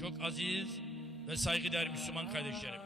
Çok aziz ve saygıdeğer Müslüman kardeşlerim.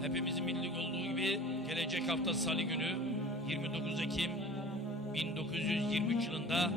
Hepimizin bildiği olduğu gibi gelecek hafta salı günü 29 Ekim 1923 yılında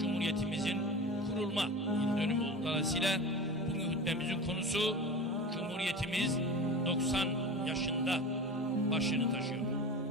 Cumhuriyetimizin kurulma yıl dönümü dolayısıyla bugün hutbemizin konusu Cumhuriyetimiz 90 yaşında başını taşıyor.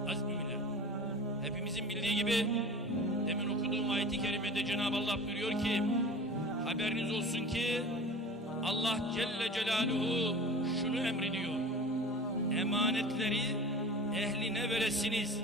Aziz müminler, hepimizin bildiği gibi demin okuduğum ayet-i kerimede Cenab-ı Allah buyuruyor ki haberiniz olsun ki Allah Celle Celaluhu şunu emrediyor. Emanetleri ehline veresiniz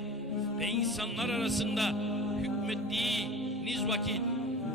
ve insanlar arasında hükmettiğiniz vakit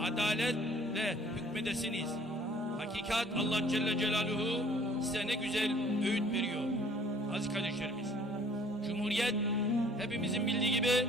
adaletle hükmedesiniz. Hakikat Allah Celle Celaluhu size ne güzel öğüt veriyor. Aziz kardeşlerimiz, Cumhuriyet hepimizin bildiği gibi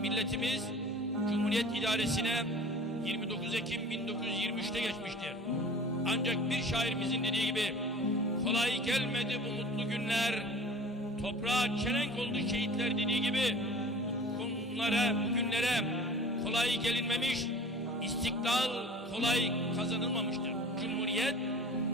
milletimiz Cumhuriyet idaresine 29 Ekim 1923'te geçmiştir. Ancak bir şairimizin dediği gibi kolay gelmedi bu mutlu günler. Toprağa çelenk oldu şehitler dediği gibi bunlara, bugünlere kolay gelinmemiş, istiklal kolay kazanılmamıştır. Cumhuriyet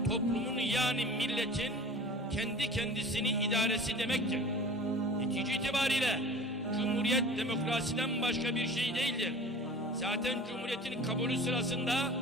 toplumun yani milletin kendi kendisini idaresi demektir. Netice itibariyle Cumhuriyet demokrasiden başka bir şey değildir. Zaten Cumhuriyet'in kabulü sırasında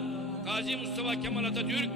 Gazi Mustafa Kemal Atatürk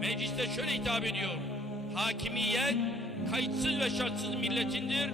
mecliste şöyle hitap ediyor. Hakimiyet kayıtsız ve şartsız milletindir.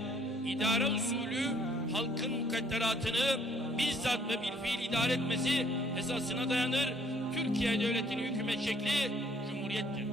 İdare usulü halkın mukadderatını bizzat ve bilfiil idare etmesi esasına dayanır. Türkiye devletinin hükümet şekli Cumhuriyettir.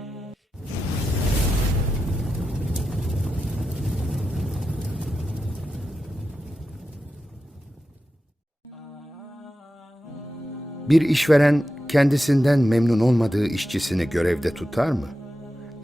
Bir işveren kendisinden memnun olmadığı işçisini görevde tutar mı?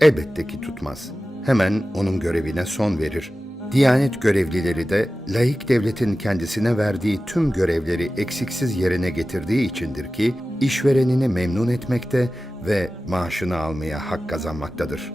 Elbette ki tutmaz. Hemen onun görevine son verir. Diyanet görevlileri de laik devletin kendisine verdiği tüm görevleri eksiksiz yerine getirdiği içindir ki işverenini memnun etmekte ve maaşını almaya hak kazanmaktadır.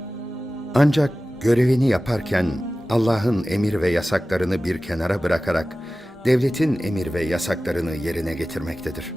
Ancak görevini yaparken Allah'ın emir ve yasaklarını bir kenara bırakarak devletin emir ve yasaklarını yerine getirmektedir.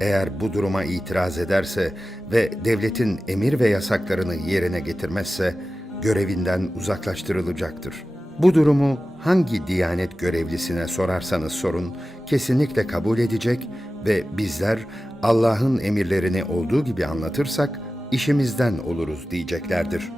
Eğer bu duruma itiraz ederse ve devletin emir ve yasaklarını yerine getirmezse görevinden uzaklaştırılacaktır. Bu durumu hangi diyanet görevlisine sorarsanız sorun kesinlikle kabul edecek ve bizler Allah'ın emirlerini olduğu gibi anlatırsak işimizden oluruz diyeceklerdir.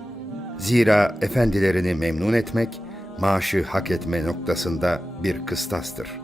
Zira efendilerini memnun etmek maaşı hak etme noktasında bir kıstastır.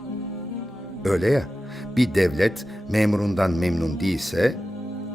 Öyle ya, bir devlet memurundan memnun değilse,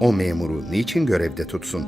o memuru niçin görevde tutsun?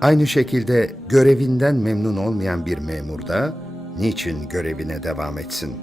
Aynı şekilde görevinden memnun olmayan bir memur da niçin görevine devam etsin?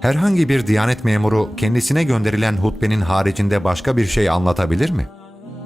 Herhangi bir diyanet memuru kendisine gönderilen hutbenin haricinde başka bir şey anlatabilir mi?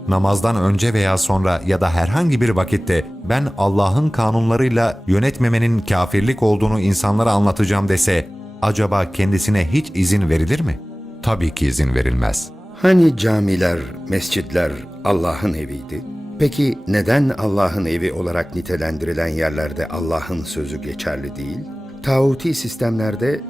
Namazdan önce veya sonra ya da herhangi bir vakitte ben Allah'ın kanunlarıyla yönetmemenin kafirlik olduğunu insanlara anlatacağım dese acaba kendisine hiç izin verilir mi? Tabii ki izin verilmez. Hani camiler, mescitler Allah'ın eviydi? Peki neden Allah'ın evi olarak nitelendirilen yerlerde Allah'ın sözü geçerli değil? Tağuti sistemlerde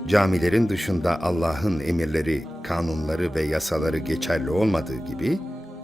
camilerin dışında Allah'ın emirleri, kanunları ve yasaları geçerli olmadığı gibi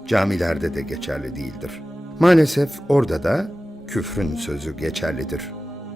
camilerde de geçerli değildir. Maalesef orada da küfrün sözü geçerlidir.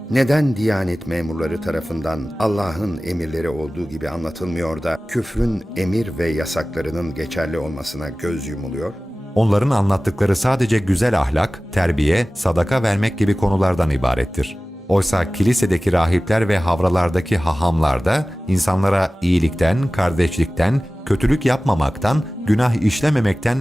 Neden Diyanet memurları tarafından Allah'ın emirleri olduğu gibi anlatılmıyor da küfrün emir ve yasaklarının geçerli olmasına göz yumuluyor? Onların anlattıkları sadece güzel ahlak, terbiye, sadaka vermek gibi konulardan ibarettir. Oysa kilisedeki rahipler ve havralardaki hahamlar da insanlara iyilikten, kardeşlikten, kötülük yapmamaktan, günah işlememekten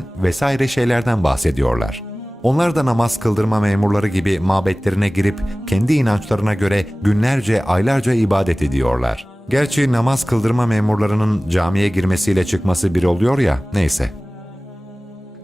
vesaire şeylerden bahsediyorlar. Onlar da namaz kıldırma memurları gibi mabetlerine girip kendi inançlarına göre günlerce, aylarca ibadet ediyorlar. Gerçi namaz kıldırma memurlarının camiye girmesiyle çıkması bir oluyor ya, neyse.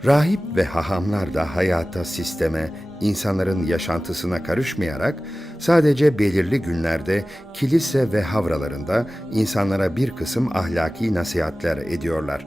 Rahip ve hahamlar da hayata, sisteme, insanların yaşantısına karışmayarak sadece belirli günlerde kilise ve havralarında insanlara bir kısım ahlaki nasihatler ediyorlar.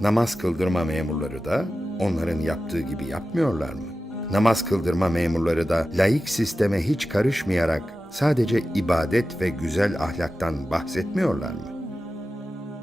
Namaz kıldırma memurları da onların yaptığı gibi yapmıyorlar mı? Namaz kıldırma memurları da laik sisteme hiç karışmayarak sadece ibadet ve güzel ahlaktan bahsetmiyorlar mı?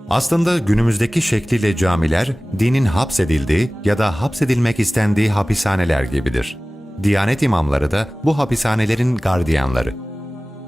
Aslında günümüzdeki şekliyle camiler dinin hapsedildiği ya da hapsedilmek istendiği hapishaneler gibidir. Diyanet imamları da bu hapishanelerin gardiyanları.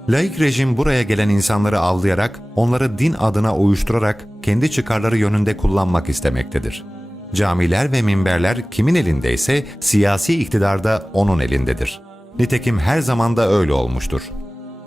Laik rejim buraya gelen insanları avlayarak, onları din adına uyuşturarak kendi çıkarları yönünde kullanmak istemektedir. Camiler ve minberler kimin elindeyse siyasi iktidarda onun elindedir. Nitekim her zaman da öyle olmuştur.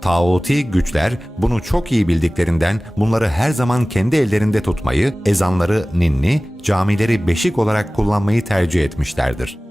Tağuti güçler bunu çok iyi bildiklerinden bunları her zaman kendi ellerinde tutmayı, ezanları ninni, camileri beşik olarak kullanmayı tercih etmişlerdir.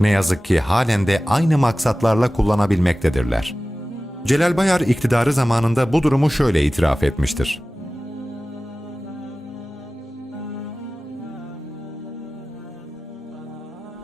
Ne yazık ki halen de aynı maksatlarla kullanabilmektedirler. Celal Bayar iktidarı zamanında bu durumu şöyle itiraf etmiştir.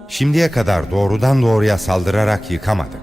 Şimdiye kadar doğrudan doğruya saldırarak yıkamadık.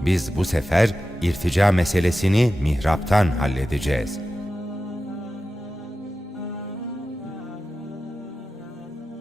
Biz bu sefer irtica meselesini mihraptan halledeceğiz.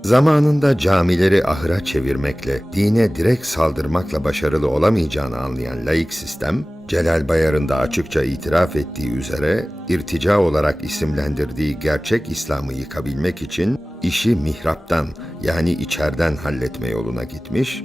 Zamanında camileri ahıra çevirmekle, dine direkt saldırmakla başarılı olamayacağını anlayan laik sistem, Celal Bayar'ın da açıkça itiraf ettiği üzere irtica olarak isimlendirdiği gerçek İslam'ı yıkabilmek için işi mihraptan yani içeriden halletme yoluna gitmiş,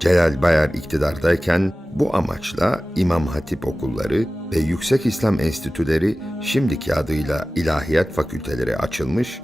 Celal Bayar iktidardayken bu amaçla İmam Hatip okulları ve Yüksek İslam Enstitüleri şimdiki adıyla İlahiyat Fakülteleri açılmış,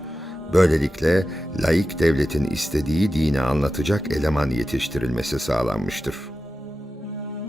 Böylelikle laik devletin istediği dini anlatacak eleman yetiştirilmesi sağlanmıştır.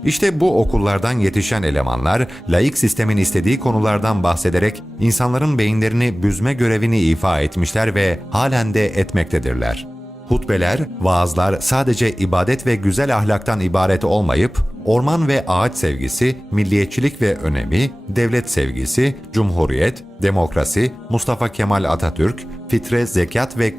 İşte bu okullardan yetişen elemanlar laik sistemin istediği konulardan bahsederek insanların beyinlerini büzme görevini ifa etmişler ve halen de etmektedirler. Hutbeler, vaazlar sadece ibadet ve güzel ahlaktan ibaret olmayıp, orman ve ağaç sevgisi, milliyetçilik ve önemi, devlet sevgisi, cumhuriyet, demokrasi, Mustafa Kemal Atatürk, fitre, zekat ve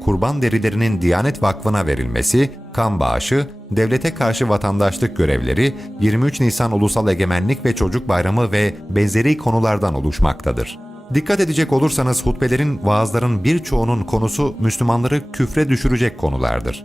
kurban derilerinin Diyanet Vakfı'na verilmesi, kan bağışı, devlete karşı vatandaşlık görevleri, 23 Nisan Ulusal Egemenlik ve Çocuk Bayramı ve benzeri konulardan oluşmaktadır. Dikkat edecek olursanız hutbelerin, vaazların birçoğunun konusu Müslümanları küfre düşürecek konulardır.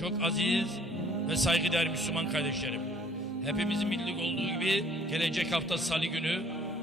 Çok aziz ve saygıdeğer Müslüman kardeşlerim. Hepimizin bildiği olduğu gibi gelecek hafta salı günü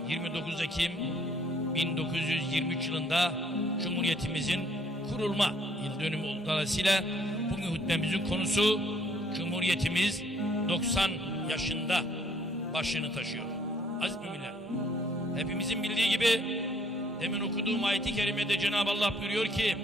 29 Ekim 1923 yılında Cumhuriyetimizin kurulma yıl dönümü dolayısıyla bugün hutbemizin konusu Cumhuriyetimiz 90 yaşında başını taşıyor. Aziz müminler, hepimizin bildiği gibi demin okuduğum ayeti kerimede Cenab-ı Allah buyuruyor ki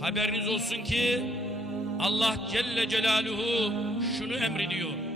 haberiniz olsun ki Allah Celle Celaluhu şunu emrediyor.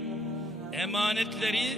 Emanetleri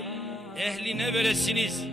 ehline veresiniz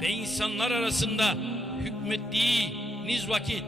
ve insanlar arasında hükmettiğiniz vakit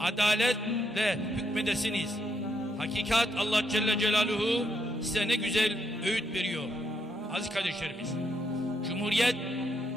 adaletle hükmedesiniz. Hakikat Allah Celle Celaluhu size ne güzel öğüt veriyor. Aziz kardeşlerimiz, Cumhuriyet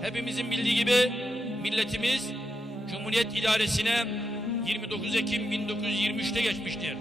hepimizin bildiği gibi milletimiz Cumhuriyet idaresine 29 Ekim 1923'te geçmiştir.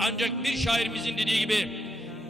Ancak bir şairimizin dediği gibi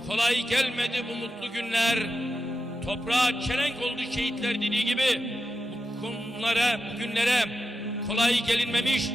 kolay gelmedi bu mutlu günler. Toprağa çelenk oldu şehitler dediği gibi bu konulara, günlere kolay gelinmemiş,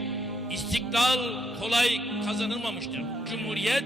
istiklal kolay kazanılmamıştır. Cumhuriyet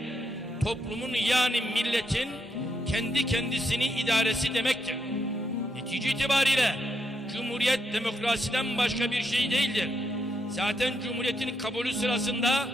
toplumun yani milletin kendi kendisini idaresi demektir. Netice itibariyle Cumhuriyet demokrasiden başka bir şey değildir. Zaten Cumhuriyet'in kabulü sırasında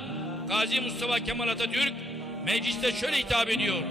Gazi Mustafa Kemal Atatürk mecliste şöyle hitap ediyor.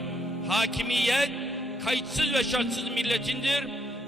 Hakimiyet kayıtsız ve şartsız milletindir.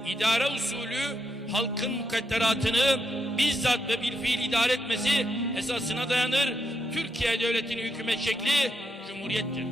İdare usulü halkın mukadderatını bizzat ve bir fiil idare etmesi esasına dayanır. Türkiye devletinin hükümet şekli cumhuriyettir.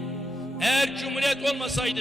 Eğer cumhuriyet olmasaydı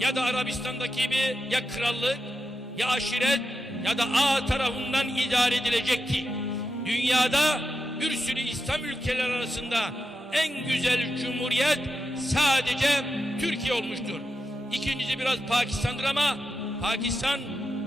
ya da Arabistan'daki gibi ya krallık ya aşiret ya da A tarafından idare edilecekti. Dünyada bir sürü İslam ülkeler arasında en güzel cumhuriyet sadece Türkiye olmuştur. İkincisi biraz Pakistan'dır ama Pakistan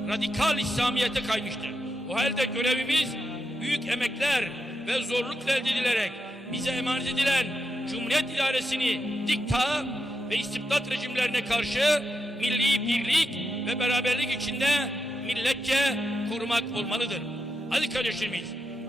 radikal İslamiyete kaymıştır. O halde görevimiz büyük emekler ve zorlukla elde edilerek bize emanet edilen Cumhuriyet idaresini dikta ve istibdat rejimlerine karşı milli birlik ve beraberlik içinde milletçe korumak olmalıdır. Hadi kardeşlerimiz,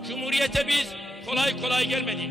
Cumhuriyete biz kolay kolay gelmedik.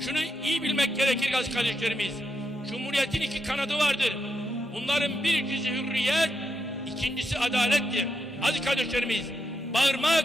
Şunu iyi bilmek gerekir kardeşlerimiz. Cumhuriyetin iki kanadı vardır. Bunların birincisi hürriyet, ikincisi adalettir. Aziz kardeşlerimiz, bağırmak,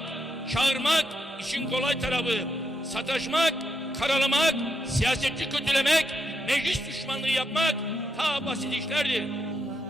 çağırmak işin kolay tarafı. sataşmak, karalamak, siyasetçi kötülemek, meclis düşmanlığı yapmak ta basit işlerdir.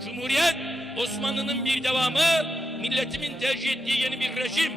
Cumhuriyet Osmanlı'nın bir devamı, milletimin tercih ettiği yeni bir rejim.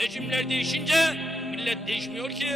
Rejimler değişince millet değişmiyor ki.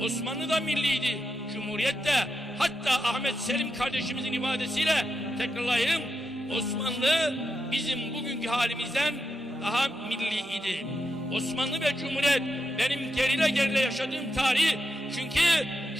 Osmanlı da milliydi, Cumhuriyet de. Hatta Ahmet Selim kardeşimizin ifadesiyle tekrarlayayım. Osmanlı bizim bugünkü halimizden daha milli idi. Osmanlı ve Cumhuriyet benim gerile gerile yaşadığım tarih. Çünkü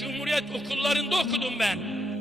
Cumhuriyet okullarında okudum ben.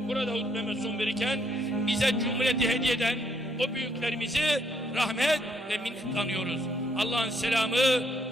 Burada hutbeme son verirken bize Cumhuriyeti hediye eden o büyüklerimizi rahmet ve minnet anıyoruz. Allah'ın selamı,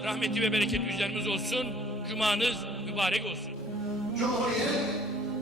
rahmeti ve bereketi üzerimiz olsun. Cumanız mübarek olsun. Cumhuriyet,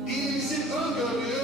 dinimizin öngördüğü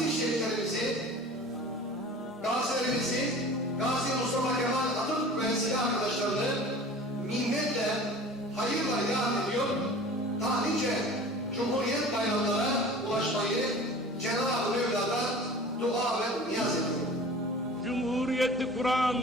aziz şehitlerimizi, gazilerimizi, Gazi Mustafa Kemal Atatürk ve silah arkadaşlarını minnetle, hayırla yad ediyor, daha Cumhuriyet bayramlara ulaşmayı Cenab-ı Mevla'dan dua ve niyaz ediyorum. Cumhuriyeti kuran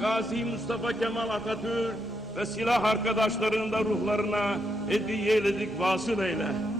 Gazi Mustafa Kemal Atatürk ve silah arkadaşlarının da ruhlarına hediye eyledik vasıl eyle.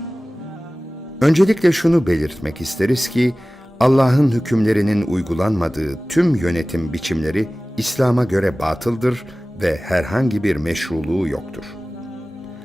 Öncelikle şunu belirtmek isteriz ki Allah'ın hükümlerinin uygulanmadığı tüm yönetim biçimleri İslam'a göre batıldır ve herhangi bir meşruluğu yoktur.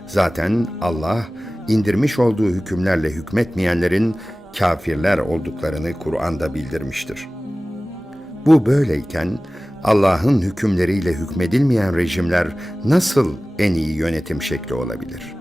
Zaten Allah indirmiş olduğu hükümlerle hükmetmeyenlerin kafirler olduklarını Kur'an'da bildirmiştir. Bu böyleyken Allah'ın hükümleriyle hükmedilmeyen rejimler nasıl en iyi yönetim şekli olabilir?''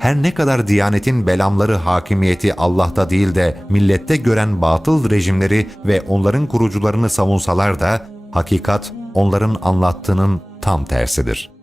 Her ne kadar Diyanet'in belamları hakimiyeti Allah'ta değil de millette gören batıl rejimleri ve onların kurucularını savunsalar da hakikat onların anlattığının tam tersidir.